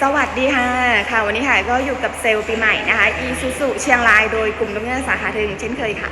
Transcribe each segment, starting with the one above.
สวัสดีค่ะ ค่ะ วันนี้ค่ะก็อยู่กับเซลล์ปีใหม่นะคะอีซูซูเชียงรายโดยกลุ่มดำเนินสาขาเธออย่างเช่นเคยค่ะ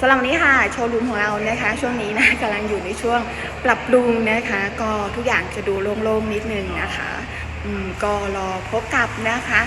สำหรับวันนี้ค่ะโชว์รูมของเรานะคะ ช่วงนี้นะกำลังอยู่ในช่วงปรับปรุงนะคะ ก็ทุกอย่างจะดูโล่งๆนิดนึงนะคะ ก็รอพบกับนะคะ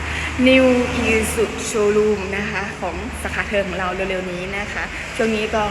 New i s u Showroom นะคะ ของสาขาเธอของเราเร็วๆนี้นะคะ ช่วงนี้ก็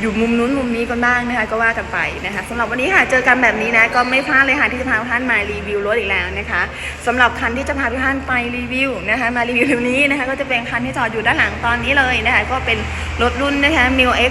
อยู่มุมนู้นมุมนี้กันบ้างนะคะ ก็ว่ากันไปนะคะสำหรับวันนี้ค่ะเจอกันแบบนี้นะก็ไม่พลาดเลยค่ะที่จะพาท่านมารีวิวรถอีกแล้วนะคะสำหรับคันที่จะพาท่านไปรีวิวนะคะ มารีวิวเร็วนี้นะคะ ก็จะเป็นคันที่จอดอยู่ด้านหลังตอนนี้เลยนะคะ ก็เป็นรถรุ่นนะคะ m i l X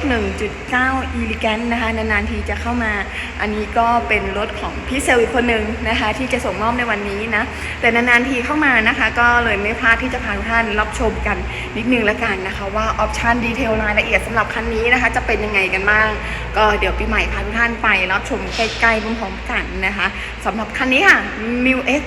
1.9 Elegant นะคะนานๆทีจะเข้ามา อันนี้ก็เป็นรถของพี่เซลล์อีกคนหนึ่งนะคะ ที่จะส่งมอบในวันนี้นะแต่นานๆทีเข้ามานะคะ ก็เลยไม่พลาดที่จะพาทุกท่านรับชมกันนิดนึงละกันนะคะ ว่าออปชันดีเทลรายละเอียดสำหรับคันนี้นะคะ จะเป็นยังไงกันบ้าง ก็เดี๋ยวปีใหม่พาทุกท่านไปรับชมใกล้ๆพร้อมๆกันนะคะสำหรับคันนี้ค่ะ m i l X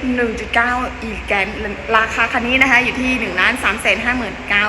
1.9 e g a n ราคาคันนี้นะคะ อยู่ที่ 1 3 5 9 0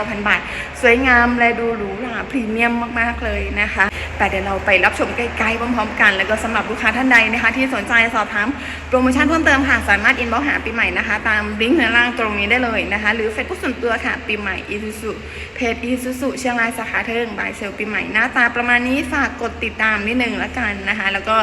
0 0 บาท สวยงามและดูหรูหราพรีเมียมมากๆเลยนะคะแต่เดี๋ยวเราไปรับชมใกล้ๆพร้อมๆกัน แล้วก็สำหรับลูกค้าท่านใดนะคะ ที่สนใจสอบถามโปรโมชั่นเพิ่มเติมค่ะสามารถอินบ็อกหาปีใหม่นะคะ ตามลิงก์ในล่างตรงนี้ได้เลยนะคะ หรือเฟซบุ๊กส่วนตัวค่ะปีใหม่อีซูซูเพจอีซูซูเชียงรายสาขาเทิงบายเซลปีใหม่หน้าตาประมาณนี้ฝากกดติดตามนิดนึงละกันนะคะ แล้วก็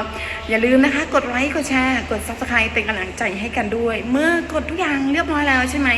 อย่าลืมนะคะ กดไลค์กดแชร์กด subscribe เป็นกำลังใจให้กันด้วย เมื่อกดทุกอย่างเรียบร้อยแล้วใช่ไหม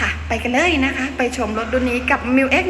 ค่ะ ไปกันเลยนะคะ ไปชมรถรุ่นนี้กับ m i l X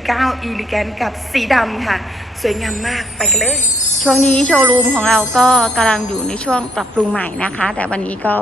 1.9 Elegant กับสีดำค่ะ สวยงามมากไปกันเลย ช่วงนี้โชว์รูมของเราก็กำลังอยู่ในช่วงปรับปรุงใหม่นะคะ แต่วันนี้ก็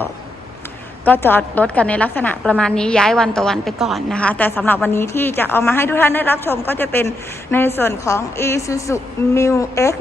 ก็จอดรถกันในลักษณะประมาณนี้ย้ายวันต่อวันไปก่อนนะคะ แต่สำหรับวันนี้ที่จะเอามาให้ทุกท่านได้รับชมก็จะเป็นในส่วนของ Isuzu m i l X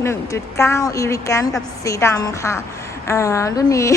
1.9 Elegant กับสีดำค่ะอ่ารุ่นนี้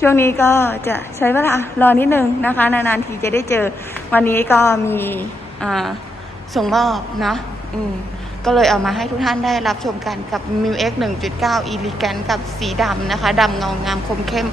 ช่วงนี้ก็จะใช้เวลารอนิดนึงนะคะ นานๆทีจะได้เจอวันนี้ก็มีส่งมอบเนาะอืม ก็เลยเอามาให้ทุกท่านได้รับชมกันกับ m i l X 1.9 Elegant กับสีดำนะคะดำเงางามคมเข้ม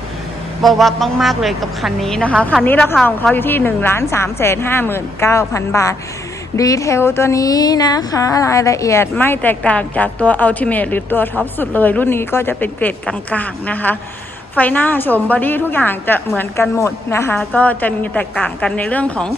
บวับมาก ๆ เลยกับคันนี้นะคะ คันนี้ราคาของเขาอยู่ที่1นึ่งล้าบาท ดีเทลตัวนี้นะคะ รายละเอียดไม่แตกต่างจากตัว Ultimate หรือตัวท็อปสุดเลย รุ่นนี้ก็จะเป็นเกรดกลางๆนะคะ ไฟหน้าโฉมบอดี้ทุกอย่างจะเหมือนกันหมดนะคะ ก็จะมีแตกต่างกันในเรื่องของ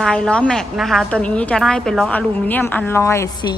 ลายล้อแม็กนะคะ ตัวนี้จะได้เป็นล้ออลูมิเนียมอัลลอยสี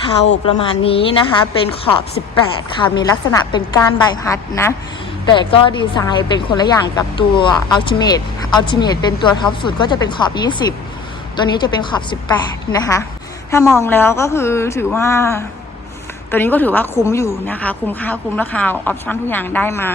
เทาประมาณนี้นะคะ เป็นขอบ 18 ค่ะ มีลักษณะเป็นก้านใบพัดนะ แต่ก็ดีไซน์เป็นคนละอย่างกับตัว Ultimate Ultimate เป็นตัวท็อปสุดก็จะเป็นขอบ 20 ตัวนี้จะเป็นขอบ 18 นะคะ ถ้ามองแล้วก็คือถือว่า ตัวนี้ก็ถือว่าคุ้มอยู่นะคะ คุ้มค่าคุ้มราคาออปชั่นทุกอย่างได้มา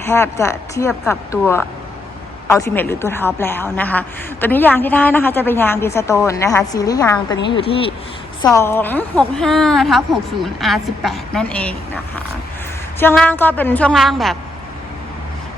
แทบจะเทียบกับตัวอัลติเมทหรือตัวท็อปแล้วนะคะ ตัวนี้ยางที่ได้นะคะจะเป็นยางดีสโตนนะคะซีรีส์ยางตัวนี้อยู่ที่ 265ทับ60 R18 นั่นเองนะคะ ช่วงล่างก็เป็นช่วงล่างแบบ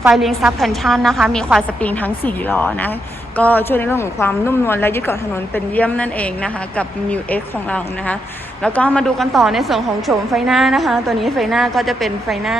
ไฟลิงซับเพนชั่นนะคะ มีควายสปริงทั้ง 4 ล้อนะ ก็ช่วยในเรื่องของความนุ่มนวลและยึดเกาะถนนเป็นเยี่ยมนั่นเองนะคะ กับ m ิ X ของเรานะคะ แล้วก็มาดูกันต่อในส่วนของโฉมไฟหน้านะคะ ตัวนี้ไฟหน้าก็จะเป็นไฟหน้า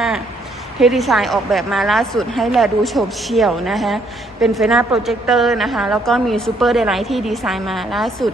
ที่ดีไซน์ออกแบบมาล่าสุดให้แลดูโฉบเฉี่ยวนะคะเป็นไฟหน้าโปรเจคเตอร์นะคะ แล้วก็มีซูเปอร์เด y ไลท์ที่ดีไซน์มาล่าสุด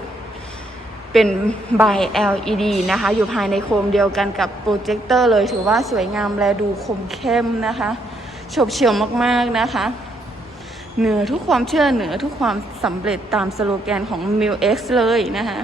เป็นใบ LED นะคะ อยู่ภายในโคมเดียวกันกับโปรเจคเตอร์เลยถือว่าสวยงามแลดูคมเข้มนะคะฉบเฉี่ยวมากๆนะคะ เหนือทุกความเชื่อเหนือทุกความสำเร็จตามสโลแกนของ m i l X เลยนะคะ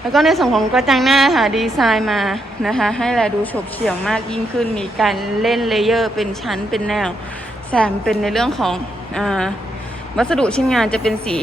แล้วก็ในส่วนของกระจังหน้าค่ะดีไซน์มานะคะ ให้แลดูฉบเฉี่ยวมากยิ่งขึ้นมีการเล่นเลเยอร์ เป็นชั้นเป็นแนวแซมเป็นในเรื่องของอวัสดุชิ้นงานจะเป็นสี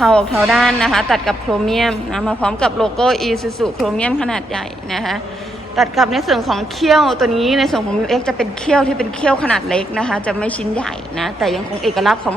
เทาออกเทาด้านนะคะ ตัดกับโครเมียมนะมาพร้อมกับโลโก้ Isuzu โครเมียมขนาดใหญ่นะคะตัดกับในส่วนของเขี้ยวตัวนี้ในส่วนของ m ิ X จะเป็นเขี้ยวที่เป็นเขี้ยวขนาดเล็กนะคะ จะไม่ชิ้นใหญ่นะแต่ยังคงเอกลักษณ์ของ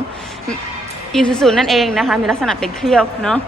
Isuzu นั่นเองนะคะ มีลักษณะเป็นเขี้ยวเนาะ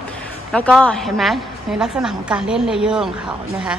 แล้วก็เห็นไหมในลักษณะของการเล่นเลเยอร์ของเขานะคะ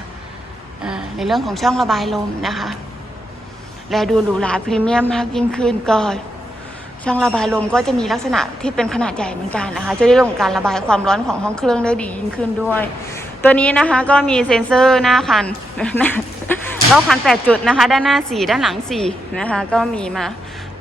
ในเรื่องของช่องระบายลมนะคะ และดูหรูหราพรีเมียมมากยิ่งขึ้นก็ ช่องระบายลมก็จะมีลักษณะที่เป็นขนาดใหญ่เหมือนกันนะคะจะได้เรื่องการระบายความร้อนของห้องเครื่องได้ดียิ่งขึ้นด้วย ตัวนี้นะคะก็มีเซ็นเซอร์หน้าคันรอบคัน8จุดนะคะ ด้านหน้า4ด้านหลัง4นะคะก็มีมา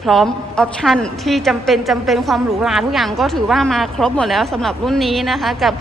พร้อมออปชันที่จำเป็นจำเป็นความหรูหราทุกอย่างก็ถือว่ามาครบหมดแล้วสำหรับรุ่นนี้นะคะ กับ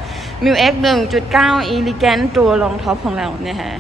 m i l X 1.9 Elegant ตัวรองท็อปของเราเนี่ยฮะ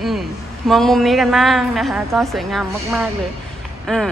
อืมมองมุมนี้กันบ้างนะคะ ก็สวยงามมาก ๆ เลย เออ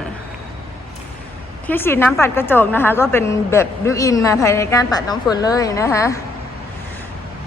ที่ฉีดน้ำปัดกระจกนะคะ ก็เป็นแบบบิวอินมาภายในการปัดน้ำฝนเลยนะคะ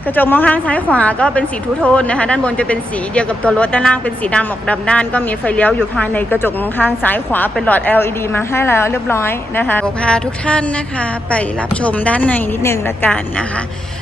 กระจกมองข้างซ้ายขวาก็เป็นสีทูโทนนะคะ ด้านบนจะเป็นสีเดียวกับตัวรถด้านล่างเป็นสีดำออกดำด้าน ก็มีไฟเลี้ยวอยู่ภายในกระจกมองข้างซ้ายขวาเป็นหลอด LED มาให้แล้วเรียบร้อยนะคะพาทุกท่านนะคะ ไปรับชมด้านในนิดนึงละกันนะคะ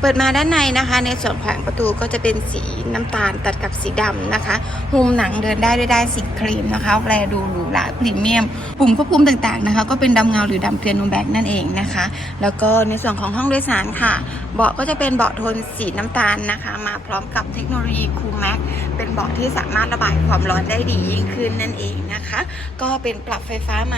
เปิดมาด้านในนะคะ ในส่วนของประตูก็จะเป็นสีน้ำตาลตัดกับสีดำนะคะหุ้มหนังเดินได้ด้วยได้สีครีมนะคะแปลดูหรูหราพรีเมียม ปุ่มควบคุมต่างๆนะคะ ก็เป็นดำเงาหรือดำเปียโนแบ็กนั่นเองนะคะ แล้วก็ในส่วนของห้องโดยสารค่ะ เบาะก็จะเป็นเบาะโทนสีน้ำตาลนะคะ มาพร้อมกับเทคโนโลยีคูลแม็กเป็นเบาะที่สามารถระบายความร้อนได้ดียิ่งขึ้นนั่นเองนะคะ ก็เป็นปรับไฟฟ้าม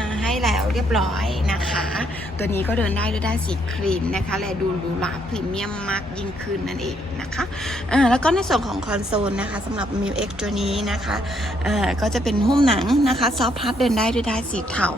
าให้แล้วเรียบร้อยนะคะ ตัวนี้ก็เดินได้ด้วยได้สีครีมนะคะ แลดูหรูหราพรีเมียมมากยิ่งขึ้นนั่นเองนะคะอ่าแล้วก็ในส่วนของคอนโซลนะคะสำหรับ m ิวเอ็กตัวนี้นะคะอ่าก็จะเป็นหุ้มหนังนะคะซอฟต์พาร์ทเดินได้ด้วยได้สีเทา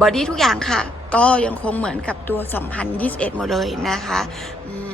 บอดี้ทุกอย่างค่ะ ก็ยังคงเหมือนกับตัว 2021 หมดเลยนะคะอืม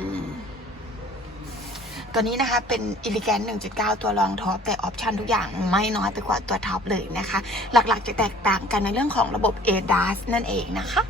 ตัวนี้นะคะเป็น e l e g a n t 1.9 ตัวรองท็อปแต่ออปชันทุกอย่างไม่น้อยไปกว่าตัวท็อปเลยนะคะ หลักๆจะแตกต่างกันในเรื่องของระบบ ADAS นั่นเองนะคะ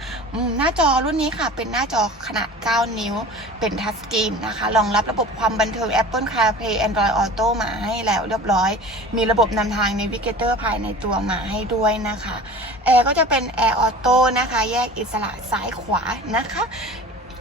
หน้าจอรุ่นนี้ค่ะ เป็นหน้าจอขนาด 9 นิ้ว เป็นทัชสกรีนนะคะรองรับระบบความบันเทิง Apple CarPlay Android Auto มาให้แล้วเรียบร้อย มีระบบนำทาง Navigator ภายในตัวมาให้ด้วยนะคะแอร์ก็จะเป็น Air Auto นะคะ แยกอิสระซ้ายขวานะคะ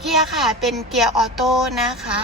เกียร์ค่ะเป็นเกียร์ออโต้นะคะ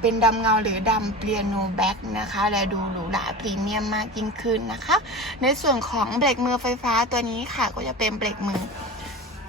เป็นดำเงาหรือดำเปียโนแบ็กนะคะ และดูหรูหราพรีเมียมมากยิ่งขึ้นนะคะ ในส่วนของเบรกมือไฟฟ้าตัวนี้ค่ะ ก็จะเป็นเบรกมือ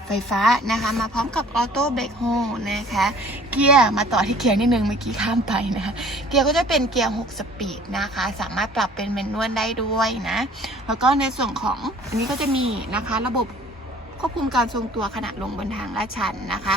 ไฟฟ้านะคะมาพร้อมกับออโต้เบรกโฮนะคะเกียร์มาต่อที่เกียร์นิดนึงเมื่อกี้ข้ามไปนะคะเกียร์ก็จะเป็นเกียร์ 6 สปีดนะคะ สามารถปรับเป็นเมนนวลได้ด้วยนะ แล้วก็ในส่วนของอันนี้ก็จะมีนะคะระบบ ควบคุมการทรงตัวขณะลงบนทางลาดชันนะคะ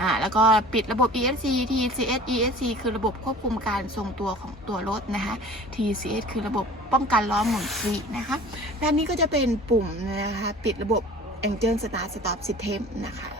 อ่าแล้วก็ปิดระบบ ESC TCS ESC คือระบบควบคุมการทรงตัวของตัวรถนะคะ TCS คือระบบป้องกันล้อหมุนฟรีนะคะด้านนี้ก็จะเป็นปุ่มนะคะปิดระบบ Angel Start Stop System นะคะ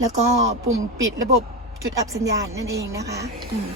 แล้วก็ปุ่มปิดระบบจุดอับสัญญาณนั่นเองนะคะ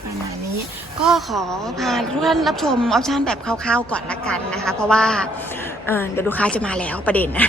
ประมาณนี้ ก็ขอพาทุกท่านรับชมออปชันแบบคร่าวๆก่อนละกันนะคะ เพราะว่าเอ่อเดี๋ยวลูกค้าจะมาแล้วประเด็นนะ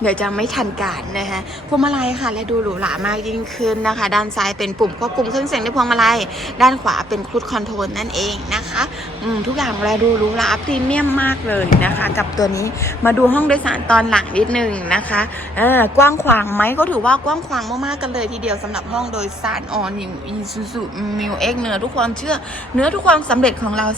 เดี๋ยวจะไม่ทันการนะคะพวงมาลัยค่ะ และดูหรูหรามากยิ่งขึ้นนะคะ ด้านซ้ายเป็นปุ่มควบคุมเครื่องเสียงในพวงมาลัย ด้านขวาเป็นครูดคอนโทรลนั่นเองนะคะอืมทุกอย่างแลดูหรูหราพรีเมียมมากเลยนะคะ กับตัวนี้มาดูห้องโดยสารตอนหลังนิดนึงนะคะเออกว้างขวางไหมก็ถือว่ากว้างขวางมากๆกันเลยทีเดียวสำหรับห้องโดยสารออนิวอีซูซูมิวเอ็กเนื้อทุกความเชื่อ เนื้อทุกความสำเร็จของเรา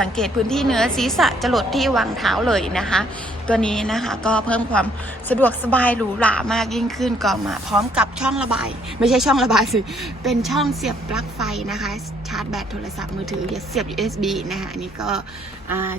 สังเกตพื้นที่เนื้อศีรษะจรดที่วางเท้าเลยนะคะ ตัวนี้นะคะก็เพิ่มความสะดวกสบายหรูหรามากยิ่งขึ้นก็มาพร้อมกับช่องระบาย ไม่ใช่ช่องระบายสิ เป็นช่องเสียบปลั๊กไฟนะคะ ชาร์จแบตโทรศัพท์มือถืออย่าเสียบ USB นะคะอันนี้ก็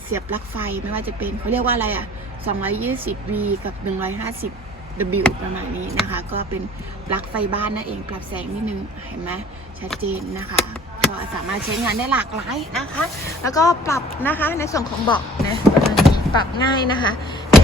เสียบปลั๊กไฟไม่ว่าจะเป็นเขาเรียกว่าอะไรอะ 220V กับ 150W ประมาณนี้นะคะ ก็เป็นปลั๊กไฟบ้านนั่นเองปรับแสงนิดนึงเห็นไหมชัดเจนนะคะก็สามารถใช้งานได้หลากหลายนะคะ แล้วก็ปรับนะคะในส่วนของเบาะนะประปรับง่ายนะคะ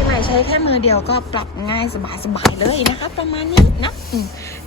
ใหม่ใช้แค่มือเดียวก็ปรับง่ายสบายๆเลยนะคะ ประมาณนี้นะ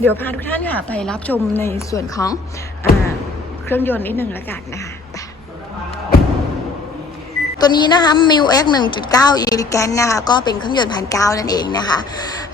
เดี๋ยวพาทุกท่านค่ะไปรับชมในส่วนของอเครื่องยนต์นิดนึงละกันนะคะตัวนี้นะคะ m i l X 1.9 e l e g a n t นะคะ ก็เป็นเครื่องยนต์พันเก้านั่นเองนะคะ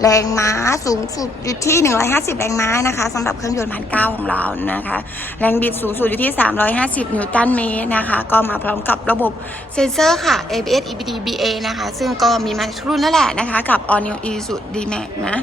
แรงม้าสูงสุดอยู่ที่ 150 แรงม้านะคะสำหรับเครื่องยนต์พันเก้าของเรานะคะ แรงบิดสูงสุดอยู่ที่ 350 นิวตันเมตรนะคะ ก็มาพร้อมกับระบบเซ็นเซอร์ค่ะ ABS EBD BA นะคะ ซึ่งก็มีมาทุกรุ่นนั่นแหละนะคะ กับ All New Isuzu D-Max นะ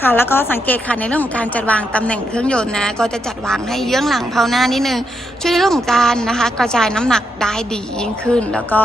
ค่ะ แล้วก็สังเกตค่ะในเรื่องของการจัดวางตำแหน่งเครื่องยนต์นะก็จะจัดวางให้เยื้องหลังเพาหน้านิดนึงช่วยในเรื่องของการนะคะกระจายน้ำหนักได้ดียิ่งขึ้น แล้วก็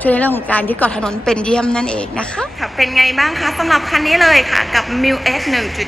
ช่วยในเรื่องของการที่เกาะถนนเป็นเยี่ยมนั่นเองนะคะค่ะเป็นไงบ้างคะสำหรับคันนี้เลยค่ะกับ m i l X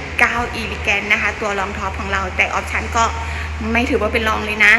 1.9 e l e g a n นะคะ ตัวรองท็อปของเราแต่ออปชันก็ไม่ถือว่าเป็นรองเลยนะ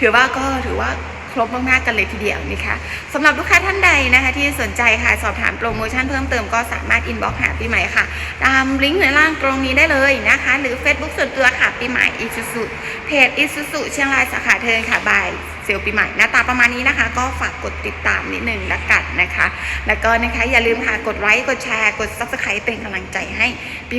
ถือว่าก็ถือว่าครบมากๆกันเลยทีเดียวนะคะสำหรับลูกค้าท่านใดนะคะที่สนใจค่ะสอบถามโปรโมชั่นเพิ่มเติมก็สามารถอินบ็อกหาปีใหม่ค่ะ ตามลิงก์ในล่างตรงนี้ได้เลยนะคะ หรือ Facebook ส่วนตัวค่ะปีใหม่อีซูซูเพจอีซูซูเชียงรายสาขาเทินค่ะบาย ซลล์ปีใหม่หน้าตาประมาณนี้นะคะ ก็ฝากกดติดตามนิดนึงละกันนะคะ แล้วก็นะคะอย่าลืมค่ะกดไลค์กดแชร์กด subscribe เป็นกำลังใจให้ปี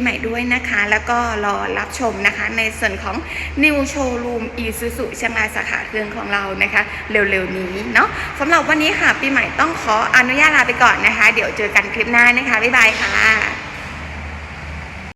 ใหม่ด้วยนะคะ แล้วก็รอรับชมนะคะ ในส่วนของ New Showroom Isuzu เชียงรายสาขาเครื่องของเรานะคะ เร็วๆนี้เนาะสำหรับวันนี้ค่ะปีใหม่ต้องขออนุญาตลาไปก่อนนะคะ เดี๋ยวเจอกันคลิปหน้านะคะบ๊ายบายค่ะ